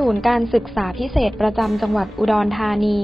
ศูนย์การศึกษาพิเศษประจำจังหวัดอุดรธานี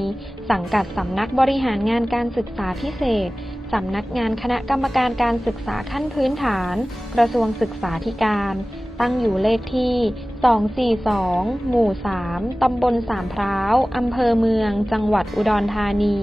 สังกัดสำนักบริหารงานการศึกษาพิเศษ สำนักงานคณะกรรมการการศึกษาขั้นพื้นฐาน กระทรวงศึกษาธิการ ตั้งอยู่เลขที่ 242 หมู่ 3 ตำบลสามพร้าว อำเภอเมือง จังหวัดอุดรธานี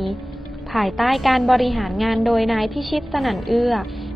ภายใต้การบริหารงานโดยนายพิชิตสนั่นเอื้อ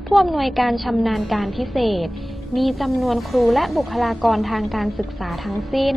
ผู้อำนวยการชำนาญการพิเศษ มีจำนวนครูและบุคลากรทางการศึกษาทั้งสิ้น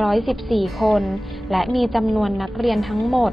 114 คน และมีจำนวนนักเรียนทั้งหมด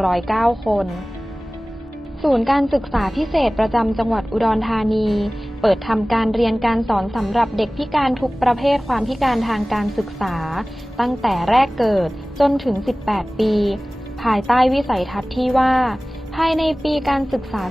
609 คน ศูนย์การศึกษาพิเศษประจำจังหวัดอุดรธานี เปิดทำการเรียนการสอนสำหรับเด็กพิการทุกประเภทความพิการทางการศึกษา ตั้งแต่แรกเกิดจนถึง 18 ปี ภายใต้วิสัยทัศน์ที่ว่า ภายในปีการศึกษา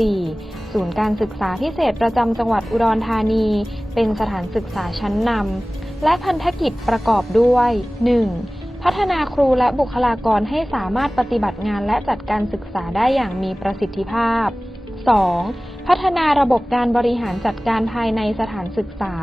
2564 ศูนย์การศึกษาพิเศษประจำจังหวัดอุดรธานี เป็นสถานศึกษาชั้นนำ และพันธกิจประกอบด้วย 1. พัฒนาครูและบุคลากรให้สามารถปฏิบัติงานและจัดการศึกษาได้อย่างมีประสิทธิภาพ 2. พัฒนาระบบการบริหารจัดการภายในสถานศึกษา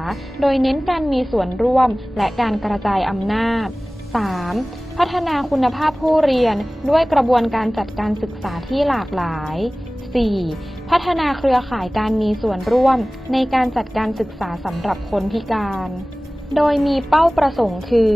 โดยเน้นการมีส่วนร่วมและการกระจายอำนาจ 3. พัฒนาคุณภาพผู้เรียนด้วยกระบวนการจัดการศึกษาที่หลากหลาย 4. พัฒนาเครือข่ายการมีส่วนร่วมในการจัดการศึกษาสำหรับคนพิการ โดยมีเป้าประสงค์คือ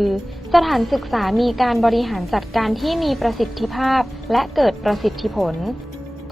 สถานศึกษามีการบริหารจัดการที่มีประสิทธิภาพและเกิดประสิทธิผล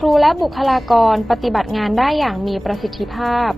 ครูและบุคลากรปฏิบัติงานได้อย่างมีประสิทธิภาพ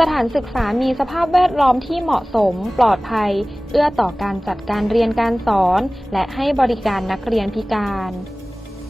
สถานศึกษามีสภาพแวดล้อมที่เหมาะสม ปลอดภัย เอื้อต่อการจัดการเรียนการสอน และให้บริการนักเรียนพิการ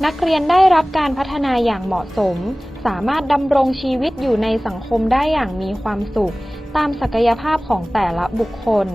นักเรียนได้รับการพัฒนาอย่างเหมาะสม สามารถดำรงชีวิตอยู่ในสังคมได้อย่างมีความสุข ตามศักยภาพของแต่ละบุคคล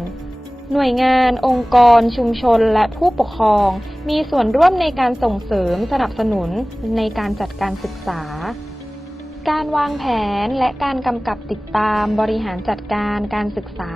หน่วยงาน องค์กร ชุมชน และผู้ปกครอง มีส่วนร่วมในการส่งเสริมสนับสนุนในการจัดการศึกษา การวางแผนและการกำกับติดตามบริหารจัดการการศึกษา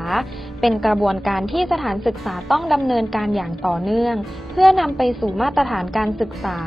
เป็นกระบวนการที่สถานศึกษาต้องดำเนินการอย่างต่อเนื่อง เพื่อนำไปสู่มาตรฐานการศึกษา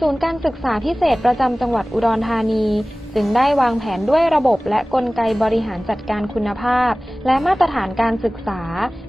ศูนย์การศึกษาพิเศษประจำจังหวัดอุดรธานี จึงได้วางแผนด้วยระบบและกลไกบริหารจัดการคุณภาพ และมาตรฐานการศึกษา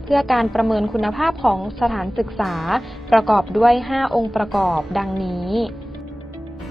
เพื่อการประเมินคุณภาพของสถานศึกษา ประกอบด้วย 5 องค์ประกอบ ดังนี้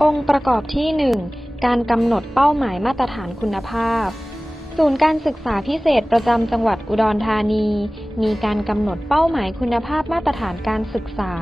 องค์ประกอบที่ 1 การกำหนดเป้าหมายมาตรฐานคุณภาพ ศูนย์การศึกษาพิเศษประจำจังหวัดอุดรธานี มีการกำหนดเป้าหมายคุณภาพมาตรฐานการศึกษา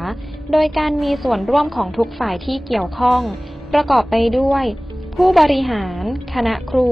โดยการมีส่วนร่วมของทุกฝ่ายที่เกี่ยวข้อง ประกอบไปด้วย ผู้บริหาร คณะครู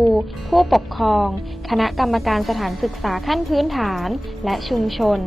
ผู้ปกครอง คณะกรรมการสถานศึกษาขั้นพื้นฐาน และชุมชน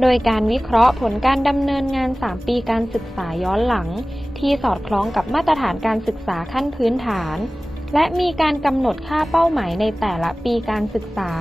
โดยการวิเคราะห์ผลการดำเนินงาน 3 ปีการศึกษาย้อนหลัง ที่สอดคล้องกับมาตรฐานการศึกษาขั้นพื้นฐาน และมีการกำหนดค่าเป้าหมายในแต่ละปีการศึกษา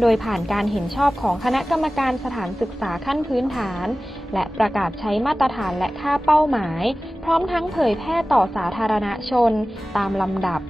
โดยผ่านการเห็นชอบของคณะกรรมการสถานศึกษาขั้นพื้นฐาน และประกาศใช้มาตรฐานและค่าเป้าหมาย พร้อมทั้งเผยแพร่ต่อสาธารณชน ตามลำดับ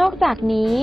นอกจากนี้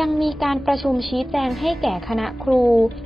ยังมีการประชุมชี้แจงให้แก่คณะครู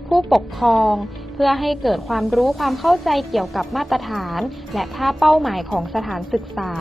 ผู้ปกครอง เพื่อให้เกิดความรู้ความเข้าใจเกี่ยวกับมาตรฐาน และภาพเป้าหมายของสถานศึกษา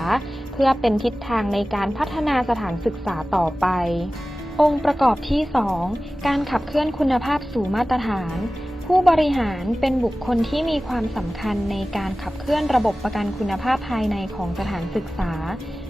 เพื่อเป็นทิศทางในการพัฒนาสถานศึกษาต่อไป องค์ประกอบที่ 2 การขับเคลื่อนคุณภาพสู่มาตรฐาน ผู้บริหารเป็นบุคคลที่มีความสำคัญในการขับเคลื่อนระบบประกันคุณภาพภายในของสถานศึกษา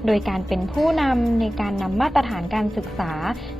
โดยการเป็นผู้นำในการนำมาตรฐานการศึกษา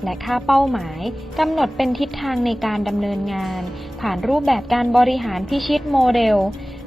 และค่าเป้าหมายกำหนดเป็นทิศทางในการดำเนินงาน ผ่านรูปแบบการบริหารพิชิตโมเดล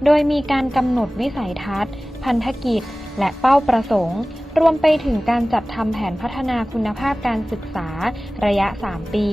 โดยมีการกำหนดวิสัยทัศน์ พันธกิจ และเป้าประสงค์ รวมไปถึงการจัดทำแผนพัฒนาคุณภาพการศึกษา ระยะ 3 ปี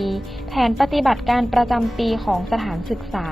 แผนปฏิบัติการประจำปีของสถานศึกษา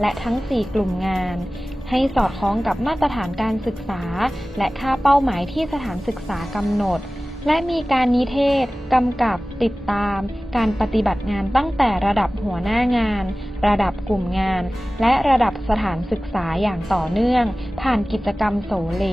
และทั้ง 4 กลุ่มงาน ให้สอดคล้องกับมาตรฐานการศึกษา และค่าเป้าหมายที่สถานศึกษากำหนด และมีการนิเทศ กำกับติดตาม การปฏิบัติงานตั้งแต่ระดับหัวหน้างาน ระดับกลุ่มงาน และระดับสถานศึกษาอย่างต่อเนื่อง ผ่านกิจกรรมโสเล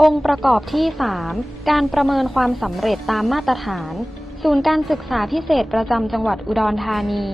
องค์ประกอบที่ 3 การประเมินความสำเร็จตามมาตรฐาน ศูนย์การศึกษาพิเศษประจำจังหวัดอุดรธานี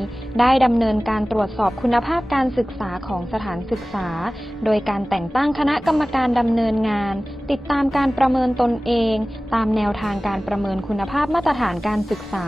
ได้ดำเนินการตรวจสอบคุณภาพการศึกษาของสถานศึกษา โดยการแต่งตั้งคณะกรรมการดำเนินงาน ติดตามการประเมินตนเอง ตามแนวทางการประเมินคุณภาพมาตรฐานการศึกษา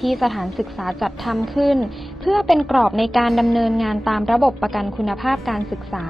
ที่สถานศึกษาจัดทำขึ้น เพื่อเป็นกรอบในการดำเนินงานตามระบบประกันคุณภาพการศึกษา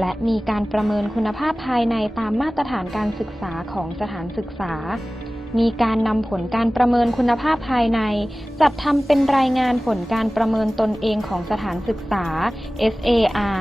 และมีการประเมินคุณภาพภายในตามมาตรฐานการศึกษาของสถานศึกษา มีการนำผลการประเมินคุณภาพภายใน จัดทำเป็นรายงานผลการประเมินตนเองของสถานศึกษา SAR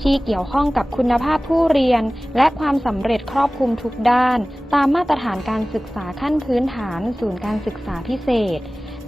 ที่เกี่ยวข้องกับคุณภาพผู้เรียน และความสำเร็จครอบคลุมทุกด้าน ตามมาตรฐานการศึกษาขั้นพื้นฐาน ศูนย์การศึกษาพิเศษ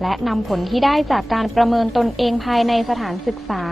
และนำผลที่ได้จากการประเมินตนเองภายในสถานศึกษา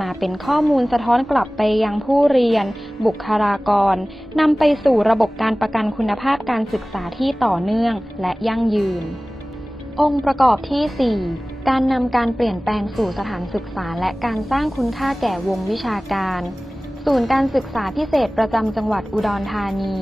มาเป็นข้อมูลสะท้อนกลับไปยังผู้เรียน บุคลากรนำไปสู่ระบบการประกันคุณภาพการศึกษาที่ต่อเนื่องและยั่งยืน องค์ประกอบที่ 4 การนำการเปลี่ยนแปลงสู่สถานศึกษา และการสร้างคุณค่าแก่วงวิชาการ ศูนย์การศึกษาพิเศษประจำจังหวัดอุดรธานี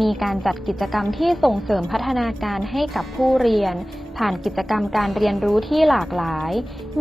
มีการจัดกิจกรรมที่ส่งเสริมพัฒนาการให้กับผู้เรียน ผ่านกิจกรรมการเรียนรู้ที่หลากหลาย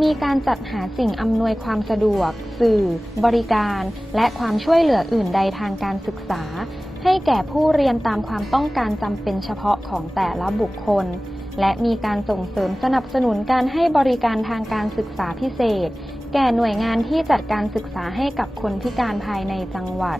มีการจัดหาสิ่งอำนวยความสะดวก สื่อ บริการ และความช่วยเหลืออื่นใดทางการศึกษา ให้แก่ผู้เรียนตามความต้องการจำเป็นเฉพาะของแต่ละบุคคล และมีการส่งเสริมสนับสนุนการให้บริการทางการศึกษาพิเศษ แก่หน่วยงานที่จัดการศึกษาให้กับคนพิการภายในจังหวัด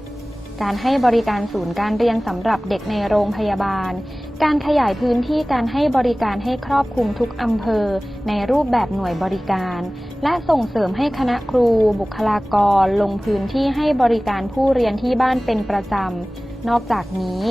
การให้บริการศูนย์การเรียนสำหรับเด็กในโรงพยาบาล การขยายพื้นที่การให้บริการให้ครอบคลุมทุกอำเภอ ในรูปแบบหน่วยบริการ และส่งเสริมให้คณะครู บุคลากร ลงพื้นที่ให้บริการผู้เรียนที่บ้านเป็นประจำนอกจากนี้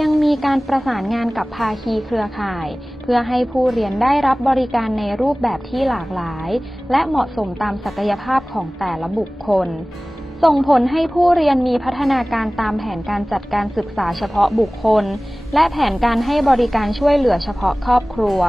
ยังมีการประสานงานกับภาคีเครือข่าย เพื่อให้ผู้เรียนได้รับบริการในรูปแบบที่หลากหลาย และเหมาะสมตามศักยภาพของแต่ละบุคคล ส่งผลให้ผู้เรียนมีพัฒนาการตามแผนการจัดการศึกษาเฉพาะบุคคล และแผนการให้บริการช่วยเหลือเฉพาะครอบครัว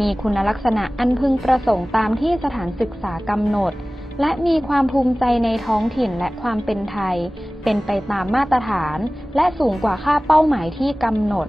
มีคุณลักษณะอันพึงประสงค์ตามที่สถานศึกษากำหนดและมีความภูมิใจในท้องถิ่นและความเป็นไทย เป็นไปตามมาตรฐาน และสูงกว่าค่าเป้าหมายที่กำหนด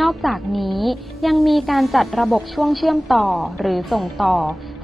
นอกจากนี้ยังมีการจัดระบบช่วงเชื่อมต่อหรือส่งต่อ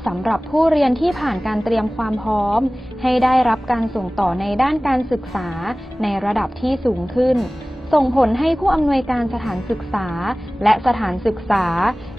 สำหรับผู้เรียนที่ผ่านการเตรียมความพร้อม ให้ได้รับการส่งต่อในด้านการศึกษาในระดับที่สูงขึ้น ส่งผลให้ผู้อำนวยการสถานศึกษา และสถานศึกษา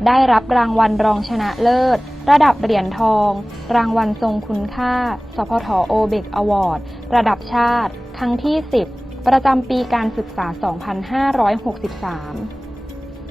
ได้รับรางวัลรองชนะเลิศ ระดับเหรียญทอง รางวัลทรงคุณค่า สพทโอเบกอวอร์ดระดับชาติ ครั้งที่ 10 ประจำปีการศึกษา 2563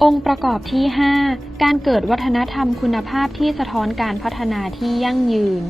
องค์ประกอบที่ 5 การเกิดวัฒนธรรมคุณภาพที่สะท้อนการพัฒนาที่ยั่งยืน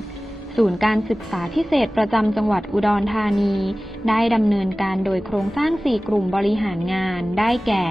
ศูนย์การศึกษาพิเศษประจำจังหวัดอุดรธานี ได้ดำเนินการโดยโครงสร้าง 4 กลุ่มบริหารงาน ได้แก่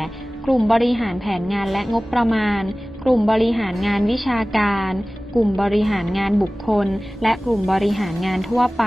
กลุ่มบริหารแผนงานและงบประมาณ กลุ่มบริหารงานวิชาการ กลุ่มบริหารงานบุคคล และกลุ่มบริหารงานทั่วไป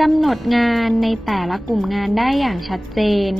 กำหนดงานในแต่ละกลุ่มงานได้อย่างชัดเจน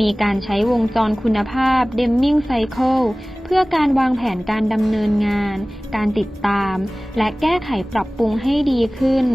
มีการใช้วงจรคุณภาพ Deming Cycle เพื่อการวางแผนการดำเนินงาน การติดตาม และแก้ไขปรับปรุงให้ดีขึ้น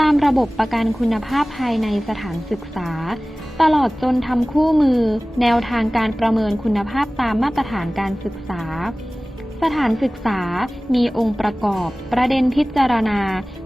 ตามระบบประกันคุณภาพภายในสถานศึกษา ตลอดจนทำคู่มือ แนวทางการประเมินคุณภาพตามมาตรฐานการศึกษา สถานศึกษามีองค์ประกอบ ประเด็นพิจารณา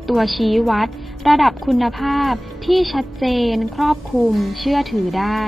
ตัวชี้วัด ระดับคุณภาพที่ชัดเจน ครอบคลุม เชื่อถือได้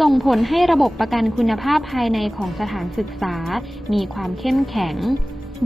ส่งผลให้ระบบประกันคุณภาพภายในของสถานศึกษา มีความเข้มแข็ง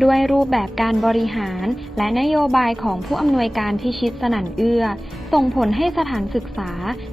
ด้วยรูปแบบการบริหาร และนโยบายของผู้อำนวยการพิชิตสนั่นเอื้อ ส่งผลให้สถานศึกษา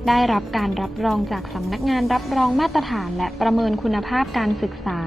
ได้รับการรับรองจากสำนักงานรับรองมาตรฐาน และประเมินคุณภาพการศึกษา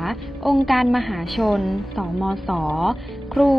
องค์การมหาชน สมส ครู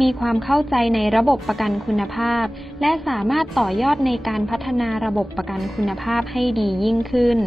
มีความเข้าใจในระบบประกันคุณภาพ และสามารถต่อยอดในการพัฒนาระบบประกันคุณภาพให้ดียิ่งขึ้น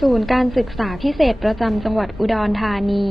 ศูนย์การศึกษาพิเศษประจำจังหวัดอุดรธานี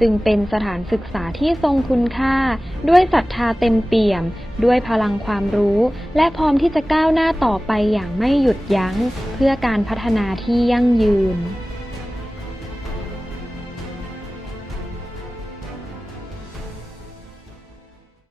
จึงเป็นสถานศึกษาที่ทรงคุณค่า ด้วยศรัทธาเต็มเปี่ยม ด้วยพลังความรู้ และพร้อมที่จะก้าวหน้าต่อไปอย่างไม่หยุดยัง้ง เพื่อการพัฒนาที่ยั่งยืน